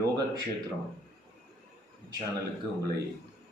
யோகக்ஷேத்திரம் சேனலுக்கு உங்களை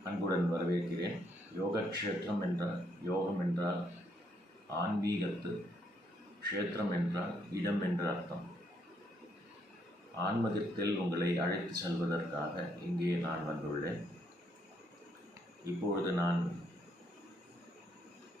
அன்புடன் வரவேற்கிறேன். யோகக்ஷேத்திரம் என்றால் யோகம் என்றால் ஆன்மீகத்து க்ஷேத்திரம் என்றால் இடம் என்று அர்த்தம். ஆன்மகத்தில் உங்களை அழைத்து செல்வதற்காக இங்கே நான் வந்துள்ளேன். இப்பொழுது நான்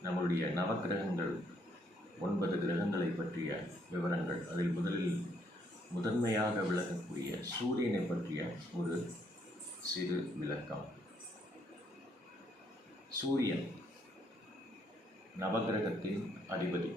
நம்முடைய நவக்கிரகங்கள் ஒன்பது கிரகங்களை பற்றிய விவரங்கள் அதில் முதலில் முதன்மையாக விளக்கக்கூடிய சூரியனை பற்றிய ஒரு சிறு விளக்கம். சூரியன் நவக்கிரகத்தின் அதிபதி.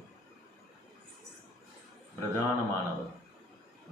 பிரதானமானவர்.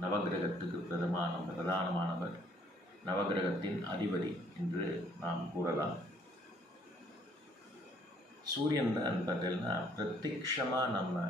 நவக்கிரகத்துக்கு பிரதமான பிரதானமானவர். நவக்கிரகத்தின் அதிபதி என்று நாம் கூறலாம். சூரியன் தான் பார்த்தீங்கன்னா பிரத்யக்ஷமாக நம்ம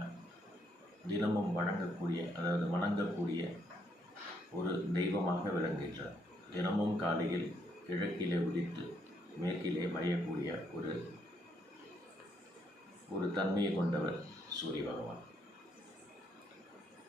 தினமும் வணங்கக்கூடிய அதாவது வணங்கக்கூடிய ஒரு தெய்வமாக விளங்குகிறார் தினமும் காலையில் கிழக்கிலே உதித்து மேற்கிலே மறையக்கூடிய ஒரு ஒரு தன்மையை கொண்டவர் சூரிய பகவான்.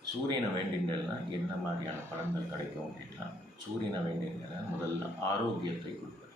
சூரியனை வேண்டின்றதுனா என்ன மாதிரியான பலன்கள் கிடைக்கும் அப்படின்னா சூரியனை வேண்டின்றன முதல்ல ஆரோக்கியத்தை கொடுப்பார்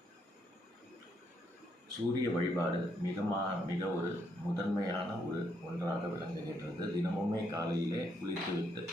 சூரிய வழிபாடு மிக மிக ஒரு முதன்மையான ஒரு ஒன்றாக விளங்குகின்றது. தினமுமே காலையிலே குளித்துவிட்டு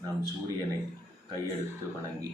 நாம் சூரியனை கையெடுத்து வணங்கி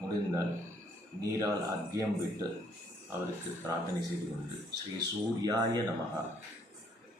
முடிந்தால் நீரால் அத்தியம் விட்டு அவருக்கு பிரார்த்தனை செய்து கொண்டு ஸ்ரீ சூர்யாய நமகா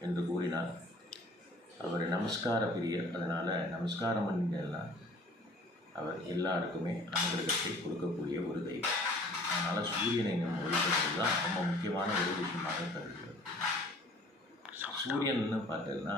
என்று கூறினார் அவர் நமஸ்கார பிரியர். அதனால் நமஸ்காரம் பண்ணிட்டெல்லாம் அவர் எல்லாருக்குமே அனுகிரகத்தை கொடுக்கக்கூடிய ஒரு தெய்வம். அதனால் சூரியனை நம்ம வழிபடுறது தான் ரொம்ப முக்கியமான ஒரு விஷயமாக கருதுகிறது. சூரியன்னு பார்த்தீங்கன்னா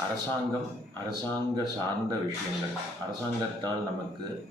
அரசாங்கம் அரசாங்க சார்ந்த விஷயங்கள். அரசாங்கத்தால் நமக்கு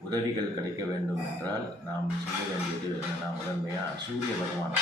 உதவிகள் கிடைக்க வேண்டும் என்றால் நாம் செய்ய வேண்டியது என்னென்னா முதன்மையாக சூரிய பகவான்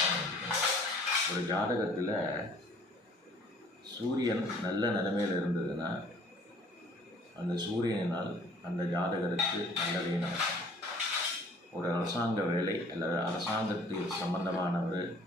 ஒரு ஜாதகத்தில் சூரியன் நல்ல நிலைமையில் இருந்ததுன்னா அந்த சூரியனால் அந்த ஜாதகருக்கு நல்லதே நடக்கும். ஒரு அரசாங்க வேலை அல்லது அரசாங்கத்தில் சம்பந்தமான ஒரு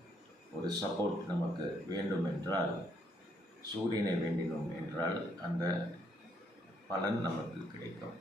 ஒரு சப்போர்ட் நமக்கு வேண்டும் என்றால் சூரியனை வேண்டினோம் என்றால் அந்த பலன் நமக்கு கிடைக்கும்.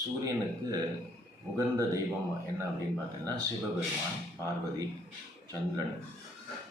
சூரியனுக்கு உகந்த தெய்வம் என்ன அப்படின்னு பார்த்தீங்கன்னா சிவபெருமான் பார்வதி சந்திரன்.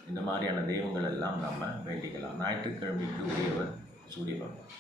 இந்த மாதிரியான தெய்வங்கள் எல்லாம் நாம் வேண்டிக்கலாம். ஞாயிற்றுக்கிழமைக்கு உரியவர் சூரிய பகவான்.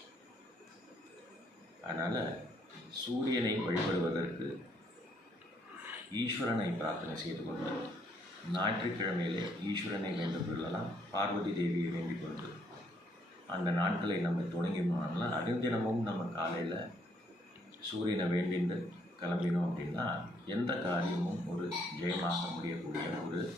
அதனால் சூரியனை வழிபடுவதற்கு ஈஸ்வரனை பிரார்த்தனை செய்து கொண்டு ஞாயிற்றுக்கிழமையிலே ஈஸ்வரனை வேண்டு கொள்ளலாம் பார்வதி தேவியை வேண்டிக் கொண்டு அந்த நாட்களை நம்ம தொடங்கினோம்னா அனுதினமும் நம்ம காலையில் சூரியனை வேண்டிண்டு கிளம்பினோம் அப்படின்னா எந்த காரியமும் ஒரு ஜெயமாக முடியக்கூடிய ஒரு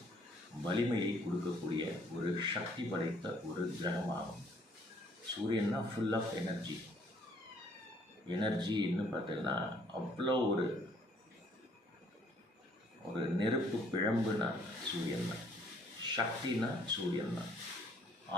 வலிமையை கொடுக்கக்கூடிய ஒரு சக்தி படைத்த ஒரு கிரகமாகும். சூரியன்னா ஃபுல் ஆஃப் எனர்ஜி எனர்ஜின்னு பார்த்தீங்கன்னா அவ்வளோ ஒரு ஒரு நெருப்பு பிழம்புனா சூரியன் தான் சக்தினா சூரியன் தான்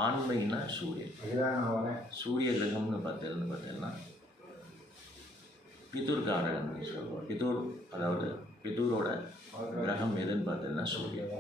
ஆண்மைனா சூரியன். சூரிய கிரகம்னு பார்த்தீங்கன்னு பார்த்தீங்கன்னா பிதுர் காரகம்னு சொல்லுவோம் பிதுர் அதாவது பிதுரோட கிரகம் எதுன்னு பார்த்தீங்கன்னா சூரியன்.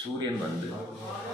சூரியன் வந்து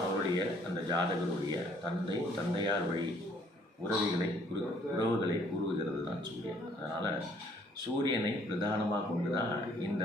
அவருடைய அந்த ஜாதகருடைய தந்தை தந்தையார் வழி உறவுகளை உறவுகளை கூறுகிறது தான் சூரியன். அதனால் சூரியனை பிரதானமாக கொண்டு தான் இந்த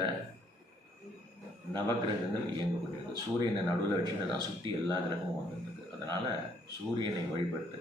நவக்கிரகங்கள் இயங்க கொண்டிருக்கு சூரியனை நடுவில் வச்சுட்டு தான் சுற்றி எல்லா கிரகமும் வந்துட்டுருக்கு. அதனால் சூரியனை வழிபட்டு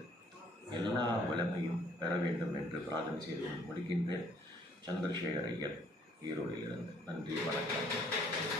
எல்லா வளமையும் பெற வேண்டும் என்று பிரார்த்தனை செய்து முடிக்கின்றேன். சந்திரசேகர் ஐயர் ஈரோடிலிருந்து. நன்றி வணக்கம்.